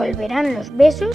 volverán los besos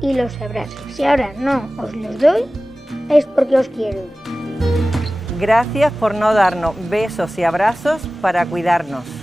y los abrazos. Si ahora no os los doy, es porque os quiero. Gracias por no darnos besos y abrazos para cuidarnos.